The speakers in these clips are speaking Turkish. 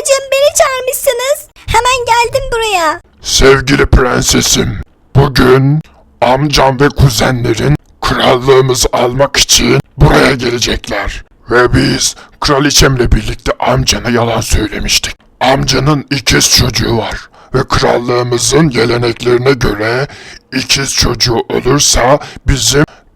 Babacığım beni çağırmışsınız. Hemen geldim buraya. Sevgili prensesim, bugün amcam ve kuzenlerin krallığımızı almak için buraya gelecekler. Ve biz kraliçemle birlikte amcana yalan söylemiştik. Amcanın ikiz çocuğu var ve krallığımızın geleneklerine göre ikiz çocuğu olursa bizim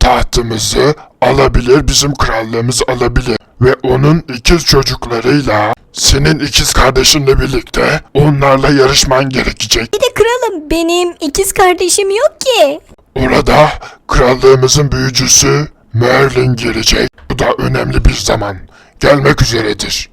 tahtımızı alabilir, bizim krallığımızı alabilir. Ve onun ikiz çocuklarıyla senin ikiz kardeşinle birlikte onlarla yarışman gerekecek. Bir de kralım benim ikiz kardeşim yok ki. Orada krallığımızın büyücüsü Merlin gelecek. Bu da önemli bir zaman. Gelmek üzeredir.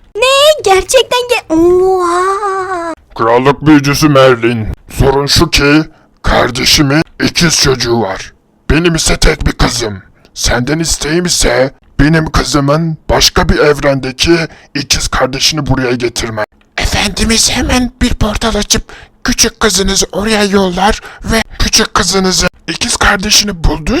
Ne? Gerçekten gel... Oha! Krallık büyücüsü Merlin. Sorun şu ki kardeşimin ikiz çocuğu var. Benim ise tek bir kızım. Senden isteğim ise benim kızımın başka bir evrendeki ikiz kardeşini buraya getirme. Efendimiz hemen bir portal açıp küçük kızınızı oraya yollar ve küçük kızınızı ikiz kardeşini bulduğu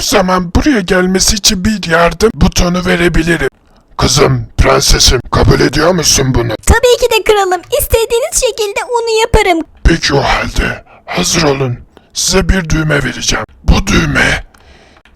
zaman buraya gelmesi için bir yardım butonu verebilirim. Kızım, prensesim kabul ediyor musun bunu? Tabii ki de kralım. İstediğiniz şekilde onu yaparım. Peki o halde hazır olun. Size bir düğme vereceğim. Bu düğme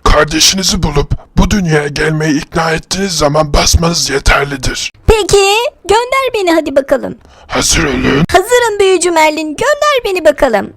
kardeşinizi bulup bu dünyaya gelmeyi ikna ettiğiniz zaman basmanız yeterlidir. Peki gönder beni hadi bakalım. Hazır olun. Hazırım büyücü Merlin. Gönder beni bakalım.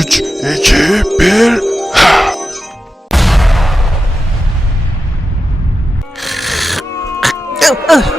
3, 2, 1.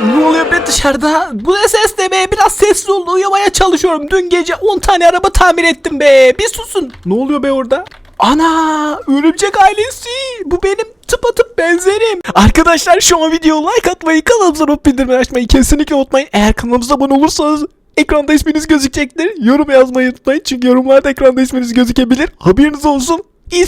Ne oluyor be dışarıda? Bu ne ses de be? Biraz sessiz ol. Uyumaya çalışıyorum. Dün gece 10 tane araba tamir ettim be. Bir susun. Ne oluyor be orada? Ana! Örümcek ailesi. Bu benim tıpatıp benzerim. Arkadaşlar şu an videoya like atmayı, kanalımıza not bildirimleri açmayı kesinlikle unutmayın. Eğer kanalımıza abone olursanız ekranda isminiz gözükecektir. Yorum yazmayı unutmayın. Çünkü yorumlarda ekranda isminiz gözükebilir. Haberiniz olsun. İyi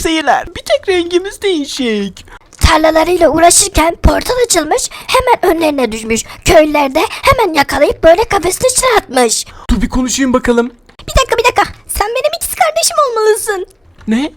seyirler. Bir tek rengimiz değişik. Tarlalarıyla uğraşırken portal açılmış. Hemen önlerine düşmüş. Köylüler de hemen yakalayıp böyle kafesine içine atmış. Dur bir konuşayım bakalım. Bir dakika bir dakika. Sen benim ikiz kardeşim olmalısın. Ne?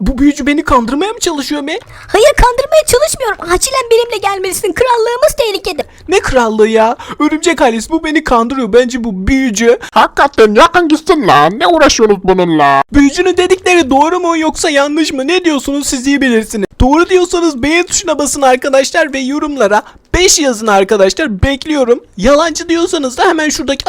Bu büyücü beni kandırmaya mı çalışıyor be? Hayır kandırmaya çalışmıyorum. Acilen benimle gelmelisin. Krallığımız tehlikede. Ne krallığı ya? Örümcek ailesi bu beni kandırıyor. Bence bu büyücü. Hakikaten yakın gitsin lan. Ne uğraşıyorsunuz bununla? Büyücünün dedikleri doğru mu yoksa yanlış mı? Ne diyorsunuz siz iyi bilirsiniz. Doğru diyorsanız beğen tuşuna basın arkadaşlar ve yorumlara 5 yazın arkadaşlar. Bekliyorum. Yalancı diyorsanız da hemen şuradaki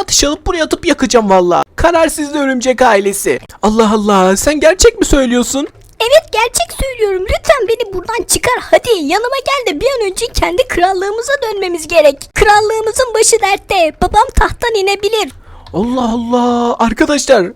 ateş alıp buraya atıp yakacağım valla. Karar sizde örümcek ailesi. Allah Allah sen gerçek mi söylüyorsun? Evet gerçek söylüyorum. Lütfen beni buradan çıkar. Hadi yanıma gel de bir an önce kendi krallığımıza dönmemiz gerek. Krallığımızın başı dertte. Babam tahttan inebilir. Allah Allah arkadaşlar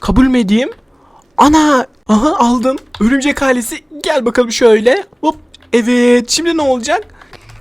kabul mü edeyim? Ana aha aldım örümcek ailesi gel bakalım şöyle hop evet şimdi ne olacak?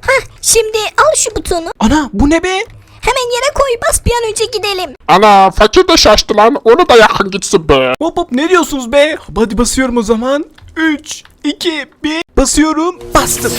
Hah şimdi al şu butonu. Ana bu ne be? Hemen yere koy bas bir an önce gidelim. Ana fakir de şaştı lan. Onu da yakın gitsin be. Hop hop ne diyorsunuz be? Hadi basıyorum o zaman. 3, 2, 1 basıyorum bastım.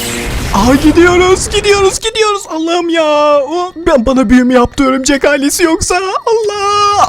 Aa gidiyoruz gidiyoruz gidiyoruz Allah'ım ya. O, ben bana büyü mü yaptı örümcek ailesi yoksa Allah.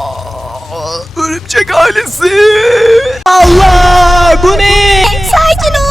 Aa, örümcek ailesi. Allah bu ne? Sakin ol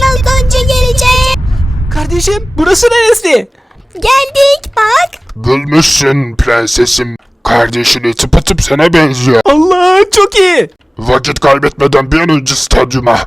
biraz önce gelecek. Kardeşim burası neresi? Geldik bak. Bulmuşsun prensesim. Kardeşini tıpatıp sana benziyor. Allah çok iyi. Vakit kaybetmeden bir an önce stadyuma.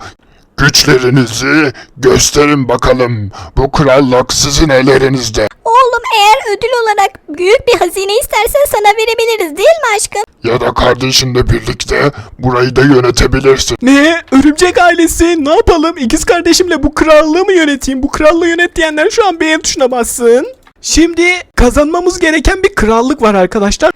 Güçlerinizi gösterin bakalım. Bu krallık sizin ellerinizde. Oğlum eğer ödül olarak büyük bir hazine istersen sana verebiliriz değil mi aşkım? Ya da kardeşinle birlikte burayı da yönetebilirsin. Ne? Örümcek ailesi ne yapalım? İkiz kardeşimle bu krallığı mı yöneteyim? Bu krallığı yönet diyenler şu an beğen tuşuna bassın. Şimdi kazanmamız gereken bir krallık var arkadaşlar.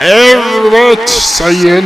Evet sayın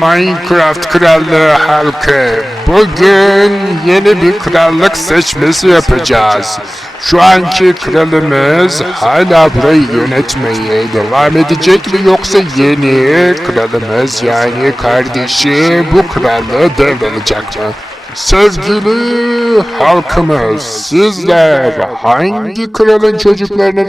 Minecraft krallığı halkı. Bugün yeni bir krallık seçmesi yapacağız. Şu anki kralımız hala burayı yönetmeye devam edecek mi yoksa yeni kralımız yani kardeşi bu krallığı devralacak mı? Sevgili halkımız, sizler hangi kralın çocuklarını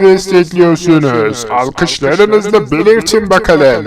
destekliyorsunuz? Alkışlarınızla belirtin bakalım.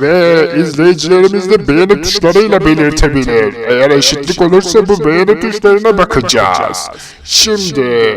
Ve izleyicilerimiz de beğeni tuşlarıyla belirtebilir. Eğer eşitlik olursa bu beğeni tuşlarına bakacağız. Şimdi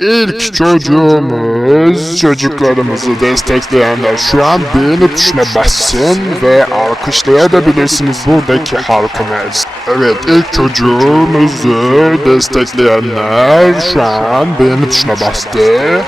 İlk çocuğumuz, çocuklarımızı destekleyenler şu an beğeni tuşuna bassın ve alkışlayabilirsiniz buradaki halkımız. Evet, ilk çocuğumuzu destekleyenler şu an beğeni tuşuna bastı.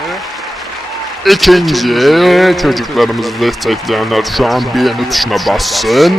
İkinci çocuklarımızı destekleyenler şu an beğeni tuşuna bassın.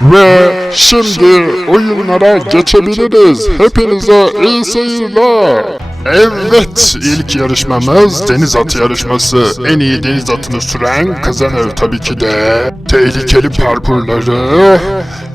Ve şimdi oyunlara geçebiliriz. Hepinize iyi seyirler. Evet, ilk yarışmamız deniz atı yarışması. En iyi deniz atını süren kazanır tabii ki de. Tehlikeli parkurları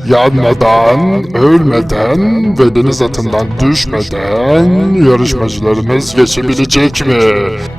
yanmadan, ölmeden ve deniz atından düşmeden yarışmacılarımız geçebilecek mi?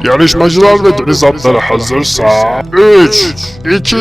Yarışmacılar ve deniz atları hazırsa 3, 2,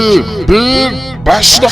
1, başla.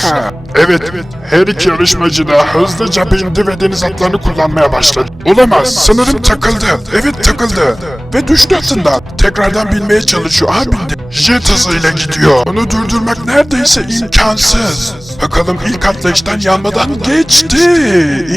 Evet, her iki yarışmacı da hızlıca bindi ve deniz atlarını kullanmaya başladı. Olamaz, sanırım takıldı. Evet takıldı. Ve düştü atından. Tekrardan binmeye çalışıyor. Aha bindi. Jet hızıyla gidiyor. Onu durdurmak neredeyse imkansız. Bakalım ilk atlayıştan yanmadan geçti.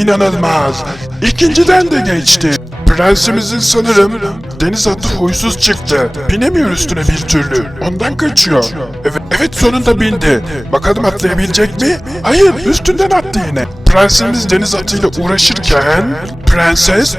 İnanılmaz. İkinciden de geçti. Prensimizin sanırım deniz atı huysuz çıktı. Binemiyor üstüne bir türlü. Ondan kaçıyor. Evet, evet sonunda bindi. Bakalım atlayabilecek mi? Hayır üstünden attı yine. Prensimiz deniz atıyla uğraşırken prenses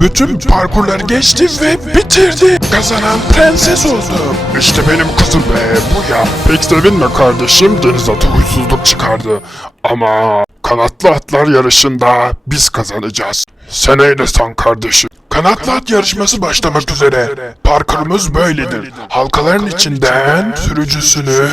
bütün parkurları geçti ve bitirdi. Kazanan prenses oldu. İşte benim kızım be bu ya. Pek sevinme kardeşim deniz atı huysuzluk çıkardı. Ama kanatlı atlar yarışında biz kazanacağız. Sen öyle san kardeşim. Kanatlı at yarışması başlamak üzere. Parkurumuz böyledir. Halkaların içinden sürücüsünü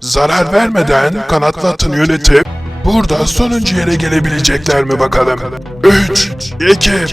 zarar vermeden kanatlı atını yönetip Burada sonuncu yere gelebilecekler mi bakalım? 3, 2, 1,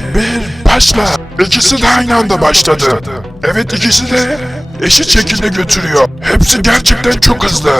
başla. İkisi de aynı anda başladı. Evet ikisi de eşit şekilde götürüyor. Hepsi gerçekten çok hızlı.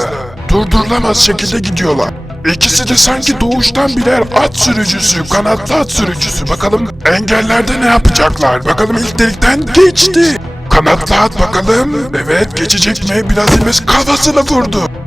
Durdurulamaz şekilde gidiyorlar. İkisi de sanki doğuştan birer at sürücüsü, kanatlı at sürücüsü. Bakalım engellerde ne yapacaklar? Bakalım ilk delikten geçti. Kanatlı at bakalım. Evet geçecek mi? Biraz ilmez kafasını vurdu.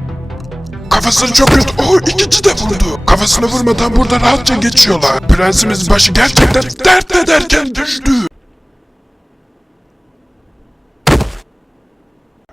Kafasını çok kötü. Oh ikinci de vurdu. Kafasını vurmadan burada rahatça geçiyorlar. Prensimiz başı gerçekten dert ederken düştü.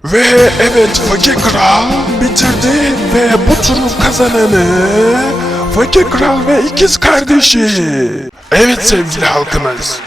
Ve evet Fakir Kral bitirdi ve bu turun kazananı Fakir Kral ve ikiz kardeşi. Evet sevgili halkımız.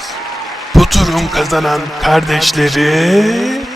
Bu turun kazanan kardeşleri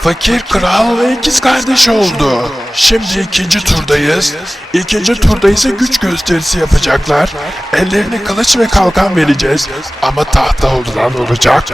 Fakir kral ve ikiz kardeş oldu. Şimdi ikinci turdayız. İkinci turda ise güç gösterisi yapacaklar. Ellerine kılıç ve kalkan vereceğiz. Ama tahta olduran olacak.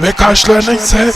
Ve karşılarına ise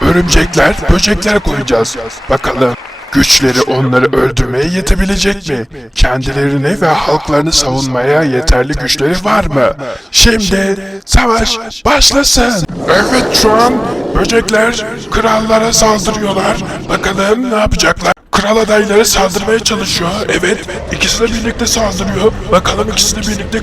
örümcekler, böcekler koyacağız. Bakalım güçleri onları öldürmeye yetebilecek mi? Kendilerini ve halklarını savunmaya yeterli güçleri var mı? Şimdi savaş başlasın. Evet şu an böcekler krallara saldırıyorlar. Bakalım ne yapacaklar? Kral adayları saldırmaya çalışıyor. Evet, ikisi de birlikte saldırıyor. Bakalım ikisi de birlikte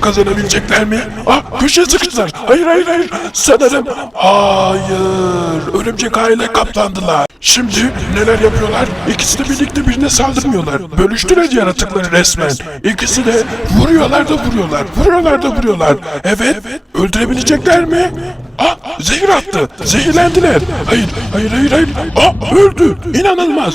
kazanabilecekler mi? Ah, köşeye sıkıştılar. Hayır, hayır, hayır. Sanırım. Hayır. Örümcek aile kaplandılar. Şimdi neler yapıyorlar? İkisi de birlikte birine saldırmıyorlar. Bölüştüler yaratıkları resmen. İkisi de vuruyorlar da vuruyorlar. Vuruyorlar da vuruyorlar. Evet, öldürebilecekler mi? Ah, zehir attı. Zehirlendiler. Hayır, hayır, hayır, hayır. Ah, öldü. İnanılmaz.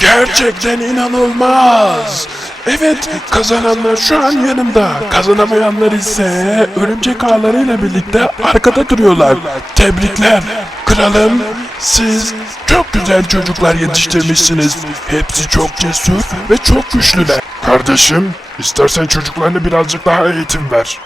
Gerçekten inanılmaz. Evet, kazananlar şu an yanımda. Kazanamayanlar ise örümcek ağlarıyla birlikte arkada duruyorlar. Tebrikler. Kralım, siz çok güzel çocuklar yetiştirmişsiniz. Hepsi çok cesur ve çok güçlüler. Kardeşim, istersen çocuklarına birazcık daha eğitim ver.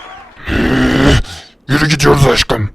Yürü gidiyoruz aşkım.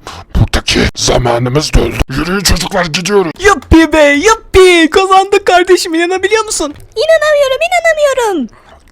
Buradaki zamanımız doldu. Yürüyün çocuklar gidiyoruz. Yuppi be yuppi kazandık kardeşim inanabiliyor musun? İnanamıyorum inanamıyorum.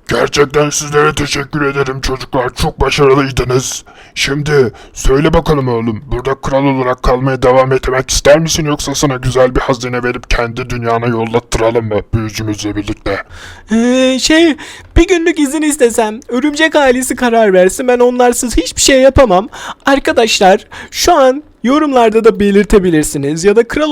Gerçekten sizlere teşekkür ederim çocuklar. Çok başarılıydınız. Şimdi söyle bakalım oğlum. Burada kral olarak kalmaya devam etmek ister misin yoksa sana güzel bir hazine verip kendi dünyana yollattıralım mı büyücümüzle birlikte? Ee, şey bir günlük izin istesem örümcek ailesi karar versin ben onlarsız hiçbir şey yapamam. Arkadaşlar şu an yorumlarda da belirtebilirsiniz ya da kral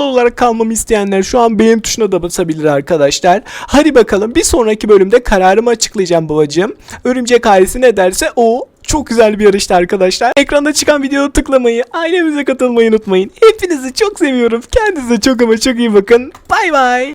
olarak kalmamı isteyenler şu an beğen tuşuna da basabilir arkadaşlar. Hadi bakalım bir sonraki bölümde kararımı açıklayacağım babacığım. Örümcek ailesi ne derse o Çok güzel bir yarıştı arkadaşlar. Ekranda çıkan videoya tıklamayı, ailemize katılmayı unutmayın. Hepinizi çok seviyorum. Kendinize çok ama çok iyi bakın. Bay bay.